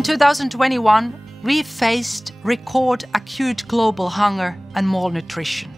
In 2021, we faced record acute global hunger and malnutrition.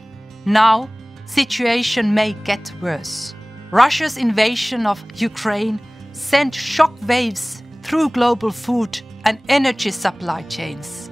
Now, situation may get worse. Russia's invasion of Ukraine sent shock waves through global food and energy supply chains.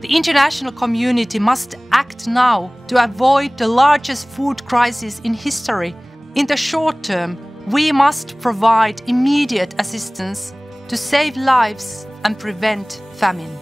The international community must act now to avoid the largest food crisis in history. In the short term, we must provide immediate assistance to save lives and prevent famine.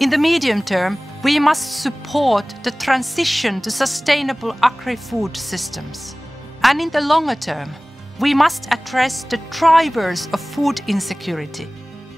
In the medium term, we must support the transition to sustainable agri-food systems. And in the longer term, we must address the drivers of food insecurity,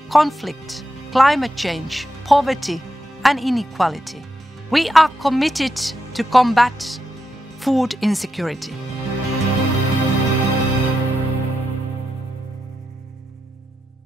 conflict, climate change, poverty and inequality. We are committed to combat food insecurity.